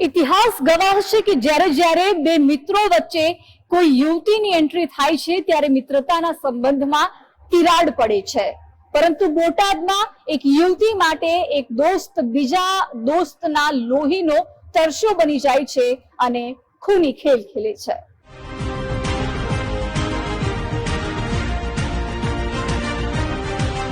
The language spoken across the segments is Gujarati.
ઇતિહાસ ગવાહ છે કે જ્યારે જ્યારે બે મિત્રો વચ્ચે કોઈ યુવતીની એન્ટ્રી થાય છે, ત્યારે મિત્રતાના સંબંધમાં તિરાડ પડે છે. પરંતુ બોટાદમાં એક યુવતી માટે એક દોસ્ત બીજા દોસ્તના લોહીનો તરશો બની જાય છે અને ખૂની ખેલ ખેલે છે.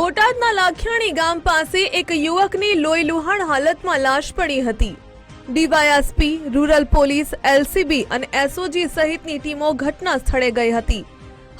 બોટાદના લાખિયાણી ગામ પાસે એક યુવકની લોહી લુહાણ હાલતમાં લાશ પડી હતી. ડીવાયએસપી, રૂરલ પોલીસ, એલસીબી અને એસઓજી સહિતની ટીમો ઘટના સ્થળે ગઈ હતી.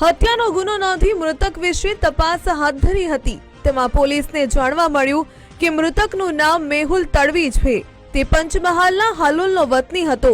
હત્યાનો ગુનો નોંધી મૃતક વિશે તપાસ હાથ ધરી હતી. તેમાં પોલીસને જાણવા મળ્યું કે મૃતકનું નામ મેહુલ તડવી છે. તે પંચમહાલના હાલોલનો વતની હતો.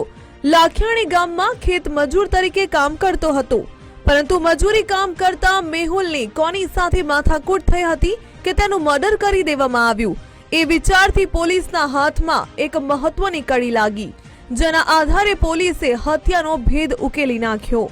લાખિયાણી ગામમાં ખેત મજૂર તરીકે કામ કરતો હતો. પરંતુ મજૂરી કામ કરતા મેહુલની કોની સાથે માથાકૂટ થઈ હતી કે તેનું મર્ડર કરી દેવામાં આવ્યું? એ વિચારથી પોલીસના હાથમાં એક મહત્વની કડી લાગી, જેના આધારે પોલીસે હત્યાનો ભેદ ઉકેલી નાખ્યો.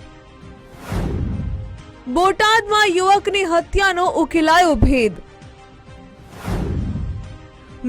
બોટાદમાં યુવકની હત્યાનો ઉકેલાયો ભેદ.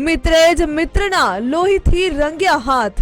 મિત્રે જ મિત્રના લોહીથી રંગ્યા હાથ.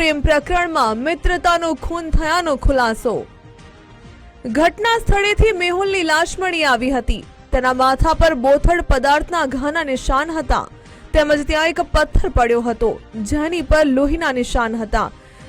પ્રેમ પ્રકરણમાં મિત્રતાનો ખૂન થયાનો ખુલાસો. ઘટના સ્થળેથી મેહુલની લાશ મળી આવી હતી. તેના માથા પર બોથડ પદાર્થના ઘાના નિશાન હતા. તેમજ ત્યાં એક પથ્થર પડ્યો હતો, જેની પર લોહીના નિશાન હતા.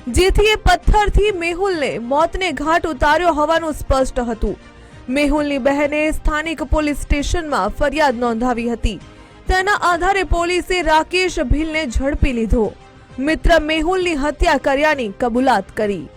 જેથી એ પથ્થરથી મેહુલને મોતને ઘાટ ઉતાર્યો હોવાનું સ્પષ્ટ હતું. મેહુલની બહેને સ્થાનિક પોલીસ સ્ટેશનમાં ફરિયાદ નોંધાવી હતી. તેના આધારે પોલીસે રાકેશ ભીલને ઝડપી લીધો. મિત્ર મેહુલની હત્યા કર્યાની કબૂલાત કરી.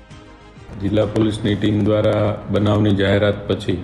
જિલ્લા પોલીસની ટીમ દ્વારા બનાવની જાહેરાત પછી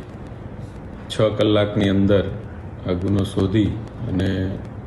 છ કલાકની અંદર આ ગુનો શોધી અને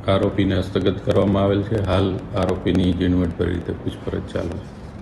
આરોપીને હસ્તગત કરવામાં આવેલ છે. હાલ આરોપીની ઝીણવટભરી રીતે પૂછપરછ ચાલુ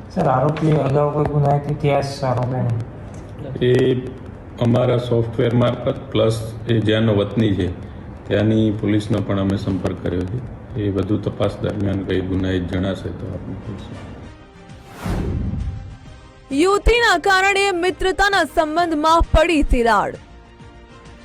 સર આરોપી અગાઉ કોઈ ગુનાહિત ઇતિહાસ આરોપીનો એ અમારા સોફ્ટવેર મારફત પ્લસ એ જ્યાંનો વતની છે ત્યાંની પોલીસનો પણ અમે સંપર્ક કર્યો છે. એ વધુ તપાસ દરમિયાન કઈ ગુનાહિત જણાશે તો આપણે કહીશું યુવતીના કારણે મિત્રતાના સંબંધમાં પડી તિરાડ.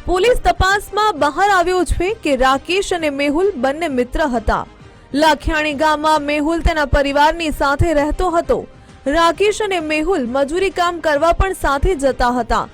પોલીસ તપાસમાં બહાર આવ્યો છે કે રાકેશ અને મેહુલ બંને મિત્ર હતા. લાખિયાણી ગામમાં મેહુલ તેના પરિવારની સાથે રહેતો હતો. રાકેશ અને મેહુલ મજૂરી કામ કરવા પણ સાથે જતા હતા.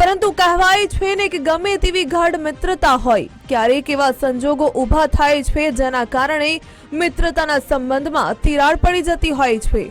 પરંતુ કહેવાય છે ને કે ગમે તેવી ગાઢ મિત્રતા હોય, ક્યારેક એવા સંજોગો ઊભા થાય છે જેના કારણે મિત્રતાના સંબંધમાં તિરાડ પડી જતી હોય છે.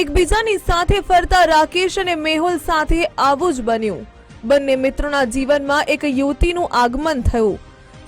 એકબીજાની સાથે ફરતા રાકેશ અને મેહુલ સાથે આવું જ બન્યું. બંને મિત્રોના જીવનમાં એક યુવતીનું આગમન થયું.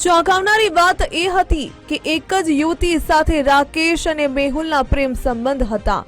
ચોંકાવનારી વાત એ હતી કે એક જ યુવતી સાથે રાકેશ અને મેહુલના પ્રેમ સંબંધ હતા.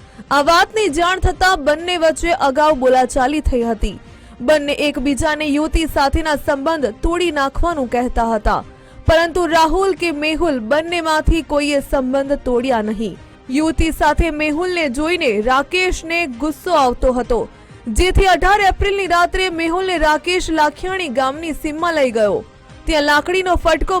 આ વાતની જાણ થતાં બંને વચ્ચે અગાઉ બોલાચાલી થઈ હતી. બંને એકબીજાને યુવતી સાથેના સંબંધ તોડી નાખવાનું કહેતા હતા. પરંતુ રાહુલ કે મેહુલ બંનેમાંથી કોઈએ સંબંધ તોડ્યા નહીં. યુવતી સાથે મેહુલને જોઈને રાકેશને ગુસ્સો આવતો હતો. જેથી અઢાર એપ્રિલની રાત્રે મેહુલને રાકેશ લાખિયાણી ગામની સીમમાં લઈ ગયો. ત્યાં લાકડીનો ફટકો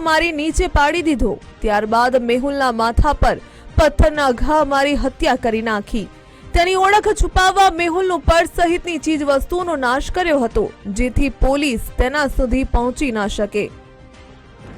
મારી નીચે પાડી દીધો. ત્યારબાદ મેહુલના માથા પર પથ્થરના ઘા મારી હત્યા કરી નાખી. તેની ઓળખ છુપાવવા મેહુલનું પર્સ સહિતની ચીજ વસ્તુઓનો નાશ કર્યો હતો, જેથી પોલીસ તેના સુધી પહોંચી ના શકે.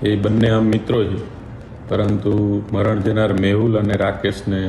એ બંને આમ મિત્રો છે પરંતુ મરણ જનાર મેહુલ અને રાકેશને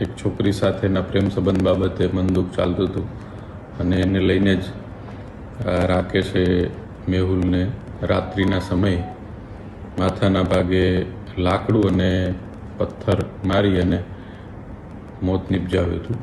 એક છોકરી સાથેના પ્રેમ સંબંધ બાબતે મનદુખ ચાલતું હતું. અને એને લઈને જ રાકેશે મેહુલને રાત્રિના સમયે માથાના ભાગે લાકડું અને પથ્થર મારી અને મોત નિપજાવ્યું હતું.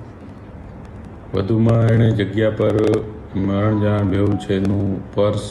વધુમાં એણે જગ્યા પર મરણ જાણ મેહુલ છે એનું પર્સ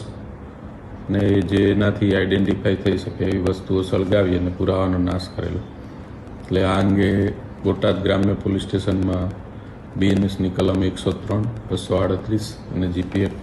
ને જે એનાથી આઈડેન્ટિફાઈ થઈ શકે એવી વસ્તુઓ સળગાવી અને પુરાવાનો નાશ કરેલો. એટલે આ અંગે બોટાદ ગ્રામ્ય પોલીસ સ્ટેશનમાં બીએનએસની કલમ એકસો ત્રણ, બસો આડત્રીસ અને જીપીએફ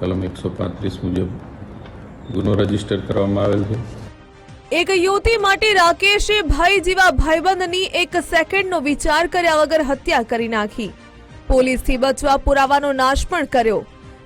કલમ એકસો પાંત્રીસ મુજબ ગુનો રજિસ્ટર કરવામાં આવેલ છે. એક યુવતી માટે રાકેશે ભાઈ જેવા ભાઈબંધની એક સેકન્ડનો વિચાર કર્યા વગર હત્યા કરી નાખી. પોલીસથી બચવા પુરાવાનો નાશ પણ કર્યો.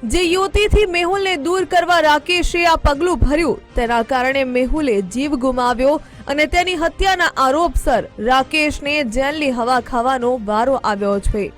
જે યુવતીથી મેહુલને દૂર કરવા રાકેશે આ પગલું ભર્યું, તેના કારણે મેહુલે જીવ ગુમાવ્યો અને તેની હત્યાના આરોપસર રાકેશને જેલની હવા ખાવાનો વારો આવ્યો છે.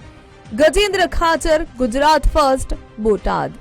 ગજેન્દ્ર ખાચર, ગુજરાત ફર્સ્ટ, બોટાદ.